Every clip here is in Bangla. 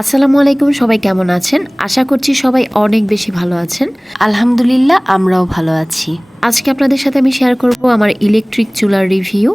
আসসালামু আলাইকুম সবাই কেমন আছেন? আশা করছি সবাই অনেক বেশি ভালো আছেন। আলহামদুলিল্লাহ আমরাও ভালো আছি। আজকে আপনাদের সাথে আমি শেয়ার করব আমার ইলেকট্রিক চুলার রিভিউ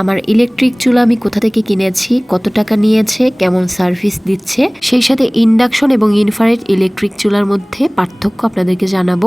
আমার ইলেকট্রিক চুলা আমি কোথা থেকে কিনেছি কত টাকা নিয়েছে কেমন সার্ভিস দিচ্ছে সেই সাথে ইন্ডাকশন এবং ইনফ্রারেড ইলেকট্রিক চুলার মধ্যে পার্থক্য আপনাদেরকে জানাব।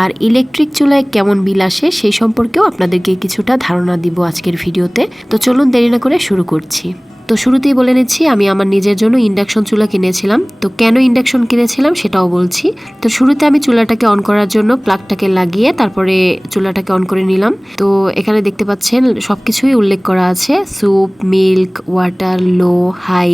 আর ইলেকট্রিক চুলায় কেমন বিল আসে সেই সম্পর্কেও আপনাদেরকে কিছুটা ধারণা দিব আজকের ভিডিওতে তো চলুন দেরি না করে শুরু করছি। তো শুরুতেই বলে নিচ্ছি, আমি আমার নিজের জন্য ইন্ডাকশন চুলা কিনেছিলাম। তো কেন ইন্ডাকশন কিনেছিলাম সেটাও বলছি। তো শুরুতে আমি চুলাটাকে অন করার জন্য প্লাগটাকে লাগিয়ে তারপরে চুলাটাকে অন করে নিলাম। তো এখানে দেখতে পাচ্ছেন সব কিছুই উল্লেখ করা আছে। Soup, milk, water, low, high,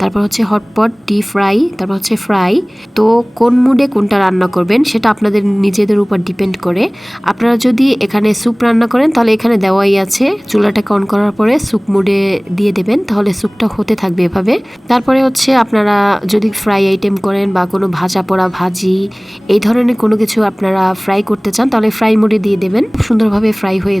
তারপর হচ্ছে হটপট ডি ফ্রাই, তারপর হচ্ছে ফ্রাই। তো কোন মুডে কোনটা রান্না করবেন সেটা আপনাদের নিজেদের উপর ডিপেন্ড করে। আপনারা যদি এখানে স্যুপ রান্না করেন তাহলে এখানে দেওয়াই আছে, চুলাটাকে অন করার পরে স্যুপ মুডে দিয়ে দেবেন। তাহলে স্যুপটা হতে থাকবে এভাবে। তারপরে হচ্ছে আপনারা যদি ফ্রাই আইটেম করেন বা কোনো ভাজা পোড়া, ভাজি, এই ধরনের কোনো কিছু আপনারা ফ্রাই করতে চান, তাহলে ফ্রাই মোডে দিয়ে দেবেন। সুন্দরভাবে ফ্রাই হয়ে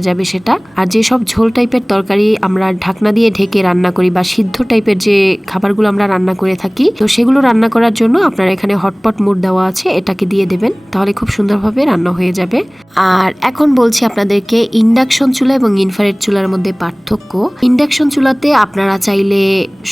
যাবে সেটা। আর যেসব ঝোল টাইপের তরকারি আমরা ঢাকনা দিয়ে ঢেকে রান্না করি বা সিদ্ধ টাইপের যে খাবারগুলো আমরা রান্না করে থাকি, তো সেগুলো রান্না করার জন্য আপনারা এখানে হটপট মুড দেওয়া আছে, এটাকে দিয়ে দেবেন। তাহলে খুব সুন্দরভাবে রান্না হয়ে যাবে। আর এখন বলছি আপনাদেরকে ইন্ডাকশন চুলা এবং ইনফ্রারেড চুলার মধ্যে পার্থক্য। ইন্ডাকশন চুলাতে আপনারা চাইলে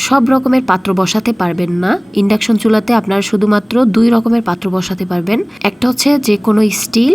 সব রকমের পাত্র বসাতে পারবেন না। ইন্ডাকশন চুলাতে আপনারা শুধুমাত্র দুই রকমের পাত্র বসাতে পারবেন। একটা হচ্ছে যে কোনো স্টিল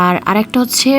আর আরেকটা হচ্ছে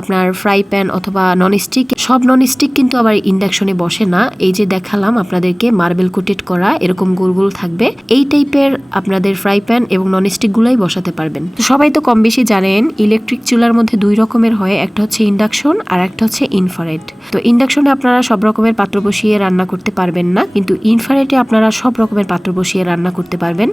আপনার ফ্রাই প্যান অথবা নন স্টিক সব নন স্টিক কিন্তু আবার ইন্ডাকশনে বসে না। এই যে দেখালাম আপনাদেরকে মার্বেল কোটেড করা, এরকম গোল গোল থাকবে। এই টাইপের আপনাদের ফ্রাই প্যান এবং নন স্টিক গুলাই বসাতে পারবেন। তো সবাই তো কম বেশি জানেন ইলেকট্রিক চুলার মধ্যে দুই রকমের হয়, একটা হচ্ছে ইন্ডাকশন আর একটা হচ্ছে ইনফারেট তো ইন্ডাকশনে আপনারা সব রকমের পাত্র বসিয়ে রান্না করতে পারবেন না, কিন্তু ইনফারেটে আপনারা সব রকমের পাত্র বসিয়ে রান্না করতে পারবেন।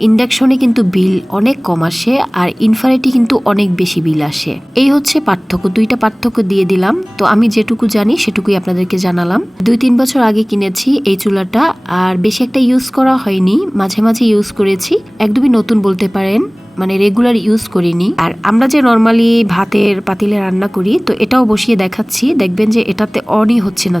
ইন্ডাকশনে কিন্তু বিল অনেক কম আসে আর ইনফারেটে কিন্তু অনেক বেশি বিল আসে। এই হচ্ছে পার্থক্য। দুইটা পার্থক্য দিয়ে দিলাম। তো আমি যেটুকু জানি সেটুকুই আপনাদেরকে জানালাম। দুই তিন বছর আগে কিনেছি এই চুলাটা, আর বেশি একটা ইউজ করা হয়নি। মাঝে মাঝে ইউজ করেছি। একদমই নতুন বলতে পারেন মানে রেগুলার ইউজ করিনি। আর আমরা যে নর্মালি ভাতের পাতিলে রান্না করি, তো এটাও বসিয়ে দেখাচ্ছি। দেখবেন যে এটাতে অনই হচ্ছে না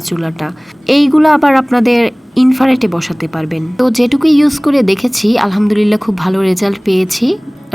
চুলাটা। এইগুলো আবার আপনাদের ইনফারেটে বসাতে পারবেন। তো যেটুকু ইউজ করে দেখেছি, আলহামদুলিল্লাহ খুব ভালো রেজাল্ট পেয়েছি।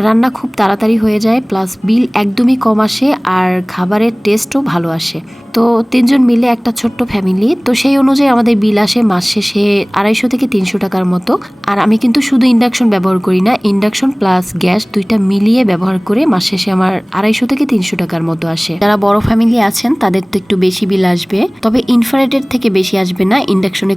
রান্না খুব তাড়াতাড়ি হয়ে যায় প্লাস বিল একদমই কম আসে আর খাবারের টেস্টও ভালো আসে। তো তিনজন মিলে একটা ছোট্ট ফ্যামিলি তো সেই অনুযায়ী আমাদের বিল আসে মাস শেষে আড়াইশো থেকে তিনশো টাকার মতো। আর আমি কিন্তু শুধু ইন্ডাকশন ব্যবহার করি না ইন্ডাকশন প্লাস গ্যাস দুইটা মিলিয়ে ব্যবহার করে মাস শেষে আমার আড়াইশো থেকে তিনশো টাকার মতো আসে। যারা বড় ফ্যামিলি আছেন, তাদের তো একটু বেশি বিল আসবে, তবে ইনফ্রারেটের থেকে বেশি আসবে না ইন্ডাকশনে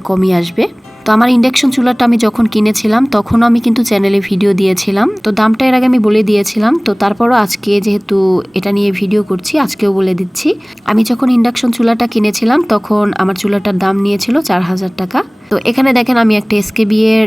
কমই আসবে। তো আমার ইন্ডাকশন চুলাটা আমি যখন কিনেছিলাম, তখনও আমি কিন্তু চ্যানেলে ভিডিও দিয়েছিলাম। তো দামটা এর আগে আমি বলে দিয়েছিলাম। তো তারপরও আজকে যেহেতু এটা নিয়ে ভিডিও করছি, আজকেও বলে দিচ্ছি। আমি যখন ইন্ডাকশন চুলাটা কিনেছিলাম, তখন আমার চুলাটার দাম নিয়েছিল চার হাজার টাকা। তো এখানে দেখেন আমি একটা এসকেবি এর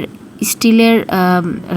স্টিলের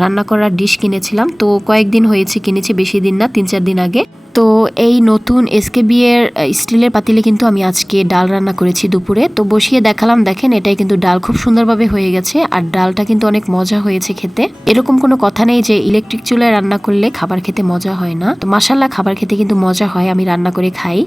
রান্না করার ডিশ কিনেছিলাম। তো কয়েকদিন হয়েছে কিনেছি বেশি দিন না তিন চার দিন আগে। তো এই নতুন এসকেবি এর আহ, স্টিলের পাতিলে কিন্তু আমি আজকে ডাল রান্না করেছি দুপুরে। তো বসিয়ে দেখালাম দেখেন এটাই কিন্তু ডাল খুব সুন্দরভাবে হয়ে গেছে আর ডালটা কিন্তু অনেক মজা হয়েছে খেতে। এরকম কোনো কথা নেই যে ইলেকট্রিক চুলায় রান্না করলে খাবার খেতে মজা হয় না। তো মাসাল্লাহ খাবার খেতে কিন্তু মজা হয় আমি রান্না করে খাই।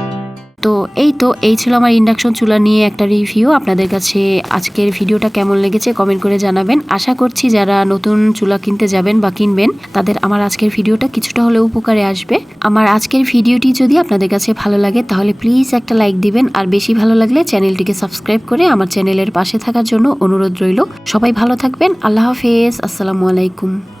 তো এই তো, এই ছিল আমার ইন্ডাকশন চুলা নিয়ে একটা রিভিউ আপনাদের কাছে আজকের ভিডিওটা কেমন লেগেছে কমেন্ট করে জানাবেন। আশা করছি যারা নতুন চুলা কিনতে যাবেন বা কিনবেন, তাদের আমার আজকের ভিডিওটা কিছুটা হলেও উপকারে আসবে। আমার আজকের ভিডিওটি যদি আপনাদের কাছে ভালো লাগে, তাহলে প্লিজ একটা লাইক দিবেন। আর বেশি ভালো লাগলে চ্যানেলটিকে সাবস্ক্রাইব করে আমার চ্যানেলের পাশে থাকার জন্য অনুরোধ রইল। সবাই ভালো থাকবেন। আল্লাহ হাফেজ। আসসালামু আলাইকুম।